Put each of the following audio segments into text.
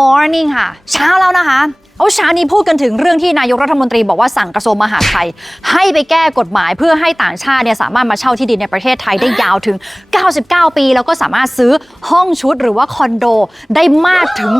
morning ค่ะ เช้าแล้วนะคะ เอาเช้านี้พูดกันถึงเรื่องที่นายกรัฐมนตรีบอกว่าสั่งกระทรวงมหาดไทย ให้ไปแก้กฎหมายเพื่อให้ต่างชาติเนี่ยสามารถมาเช่าที่ดินในประเทศไทยได้ยาวถึง 99 ปี แล้วก็สามารถซื้อห้องชุดหรือว่าคอนโดได้มากถึง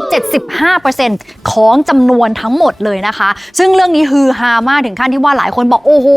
75%ของจำนวนทั้งหมดเลยนะคะ ซึ่งเรื่องนี้ฮือฮามากถึงขั้นที่ว่าหลายคนบอกโอ้โห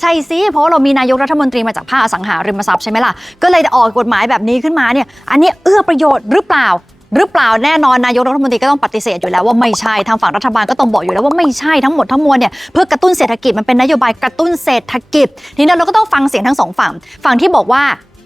ใช่สิเพราะว่าเรามีนายกรัฐมนตรีมาจากภาคอสังหาริมทรัพย์ใช่ไหมล่ะก็เลยออกกฎหมายแบบนี้ขึ้นมาเนี่ยอันนี้เอื้อประโยชน์หรือเปล่า หรือเปล่าแน่นอนนายกรัฐมนตรีก็ต้องปฏิเสธอยู่แล้วว่าไม่ใช่ทางฝั่งรัฐบาลก็ต้องบอกอยู่แล้วว่าไม่ใช่ทั้งหมดทั้งมวลเนี่ยเพื่อกระตุ้นเศรษฐกิจมันเป็นนโยบายกระตุ้นเศรษฐกิจ ทีนี้เราก็ต้องฟังเสียงทั้งสองฝั่งฝั่งที่บอกว่า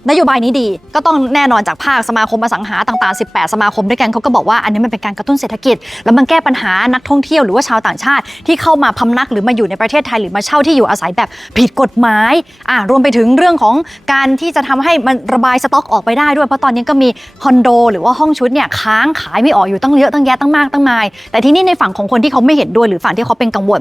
นโยบายนี้ดีก็ต้องแน่นอนจากภาคสมาคมอสังหาต่างๆ 18 สมาคมด้วยกันเขาก็บอกว่าอันนี้มันเป็นการกระตุ้นเศรษฐกิจ แล้วมันแก้ปัญหานักท่องเที่ยวหรือว่าชาวต่างชาติ ที่เข้ามาพำนักหรือมาอยู่ในประเทศไทยหรือมาเช่าที่อยู่อาศัยแบบผิดกฎหมายอ่ารวมไปถึงเรื่องของการที่จะทำให้มันระบายสต็อกออกไปได้ด้วยเพราะตอนนี้ก็มีคอนโด หรือว่าห้องชุดเนี่ยค้างขายไม่ออกอยู่ตั้งเยอะตั้งแยะตั้งมากตั้งมาย แต่ที่นี่ในฝั่งของคนที่เขาไม่เห็นด้วยหรือฝั่งที่เขาเป็นกังวล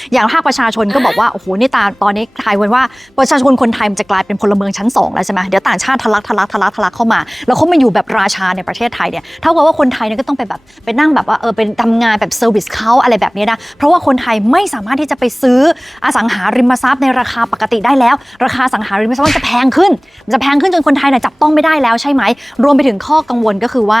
อย่างภาคประชาชนก็บอกว่าโอ้โหนี่ตาตอนนี้ทายวันว่าประชาชนคนไทยมันจะกลายเป็นพลเมืองชั้นสองแล้วใช่ไหมเดี๋ยวต่างชาติทะลักทะลักทะลักทะลักเข้ามา แล้วเขามาอยู่แบบราชาในประเทศไทยเนี่ยเท่ากับว่าคนไทยเนี่ยก็ต้องไปแบบไปนั่งแบบว่าเออเป็นทำงานแบบเซอร์วิสเขาอะไรแบบนี้นะเพราะว่าคนไทยไม่สามารถที่จะไปซื้ออสังหาริมทรัพย์ในราคาปกติได้แล้ว ราคาอสังหาริมทรัพย์มันจะแพงขึ้นมันจะแพงขึ้นจนคนไทยเนี่ยจับต้องไม่ได้แล้วใช่ไหมรวมไปถึงข้อกังวลก็คือว่า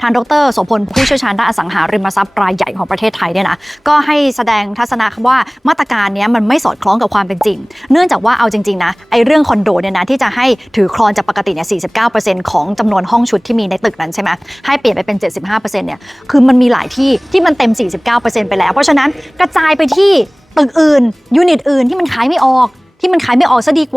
ทางดรโสพลผู้เชี่ยวชาญด้านอสังหาริมทรัพย์รายใหญ่ของประเทศไทยเนี่ยนะก็ให้แสดงทัศนะว่ามาตรการเนี้ยมันไม่สอดคล้องกับความเป็นจริง เนื่องจากว่าเอาจริงๆนะไอ้เรื่องคอนโดเนี่ยนะที่จะให้ถือครองจากปกติเนี่ย49%ของจำนวนห้องชุดที่มีในตึกนั้นใช่ไหมให้เปลี่ยนไปเป็น 75%เนี่ยคือมันมีหลายที่ที่มันเต็ม 49%ไปแล้ว เพราะฉะนั้นกระจายไปที่ตึกอื่น ยูนิตอื่นที่มันขายไม่ออก ที่มันขายไม่ออกซะดีก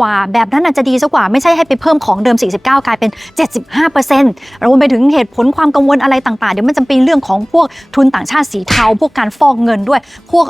ว่า แบบนั้นอาจจะดีซะกว่าไม่ใช่ให้ไปเพิ่มของเดิม 49 กลายเป็น 75%รวมไปถึงเหตุผลความกังวลอะไรต่างๆ เดี๋ยวมันจะเป็นเรื่องของพวกทุนต่างชาติสีเทา พวกการฟอกเงินด้วย พวก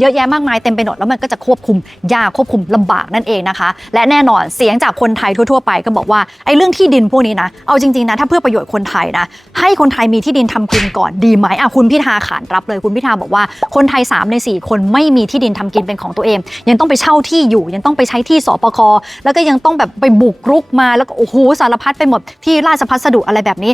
เยอะแยะมากมายเต็มไปหมดแล้วมันก็จะควบคุมยากควบคุมลำบากนั่นเองนะคะ และแน่นอนเสียงจากคนไทยทั่วๆ ไปก็บอกว่าไอ้เรื่องที่ดินพวกนี้นะเอาจริงๆนะถ้าเพื่อประโยชน์คนไทยนะให้คนไทยมีที่ดินทำกินก่อนดีไหมอะคุณพิธาขานรับเลยคุณพิธาบอกว่าคนไทย 3 ใน 4 คนไม่มีที่ดินทำกินเป็นของตัวเอง ยังต้องไปเช่าที่อยู่ยังต้องไปใช้ที่สปคแล้วก็ยังต้องแบบไปบุกรุกมาแล้วก็โอ้โหสารพัดไปหมดที่ราชพัสดุอะไรแบบนี้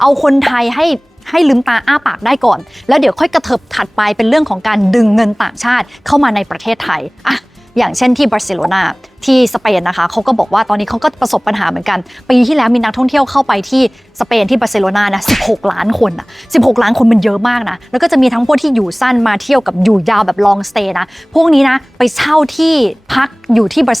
เอาคนไทยให้ให้ลืมตาอ้าปากได้ก่อน แล้วเดี๋ยวค่อยกระเถิบถัดไปเป็นเรื่องของการดึงเงินต่างชาติเข้ามาในประเทศไทยอะอย่างเช่นที่บาร์เซโลนาที่สเปนนะคะเขาก็บอกว่าตอนนี้เขาก็ประสบปัญหาเหมือนกัน ปีที่แล้วมีนักท่องเที่ยวเข้าไปที่สเปนที่บาร์เซโลนานะ 16 ล้านคนอะ16 ล้านคนมันเยอะมากนะ แล้วก็จะมีทั้งพวกที่อยู่สั้นมาเที่ยวกับอยู่ยาวแบบลองสเตย์นะ พวกนี้นะไปเช่าที่พักอยู่ที่บาร์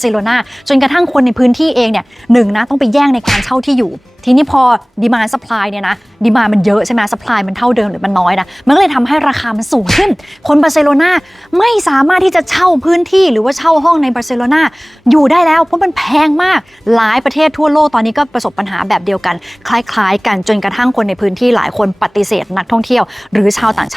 เซโลนาจนกระทั่งคนในพื้นที่เองเนี่ยหนึ่งนะต้องไปแย่งในการเช่าที่อยู่ ทีนี้พอดีมาสปายเนี่ยนะดีมามันเยอะใช่ไหมสปายมันเท่าเดิมหรือมันน้อยนะมันก็เลยทำให้ราคามันสูงขึ้น คนบาร์เซโลนาไม่สามารถที่จะเช่าพื้นที่หรือว่าเช่าห้องในบาร์เซโลนาอยู่ได้แล้วเพราะมันแพงมาก หลายประเทศทั่วโลกตอนนี้ก็ประสบปัญหาแบบเดียวกัน คล้าย ๆ กันจนกระทั่งคนในพื้นที่หลายคนปฏิเสธนักท่องเที่ยว หรือชาวต่างช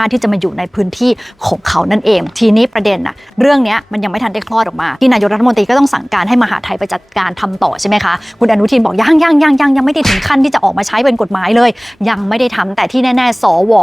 าติที่จะมาอยู่ในพื้นที่ของเขานั่นเอง ทีนี้ประเด็นน่ะเรื่องนี้มันยังไม่ทันได้คลอดออกมาที่นายกรัฐมนตรีก็ต้องสั่งการให้มหาไทยไปจัดการทำต่อใช่ไหมคะคุณอนุทินบอกยังยังยังยังยังไม่ได้ถึงขั้นที่จะออกมาใช้เป็นกฎหมายเลย ยังไม่ได้ทำแต่ที่แน่ๆสว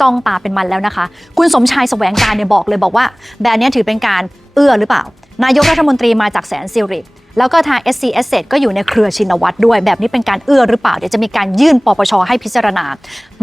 จ้องตาเป็นมันแล้วนะคะ คุณสมชายแสวงการเนี่ยบอกเลยบอกว่าแบบเนี้ถือเป็นการเอื้อหรือเปล่า นายกรัฐมนตรีมาจากแสนสิริแล้วก็ทาง SC Asset ก็อยู่ในเครือชินวัตรด้วย แบบนี้เป็นการเอื้อหรือเปล่า เดี๋ยวจะมีการยื่นปปชให้พิจารณา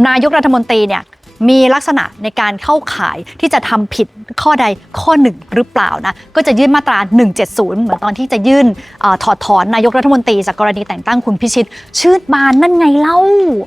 นายกรัฐมนตรีเนี่ยมีลักษณะในการเข้าข่ายที่จะทำผิดข้อใดข้อหนึ่งหรือเปล่านะ ก็จะยื่นมาตรา 170 เหมือนตอนที่จะยื่นอถอดถอนนายกรัฐมนตรีจากกรณีแต่งตั้งคุณพิชิต ชื่นบานนั่นไงเล่า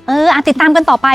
เอออติดตามกันต่อไป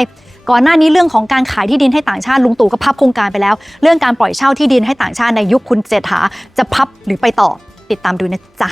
ก่อนหน้านี้เรื่องของการขายที่ดินให้ต่างชาติลุงตู่ก็พับโครงการไปแล้ว เรื่องการปล่อยเช่าที่ดินให้ต่างชาติในยุคคุณเศรษฐาจะพับหรือไปต่อติดตามดูนะจ๊ะ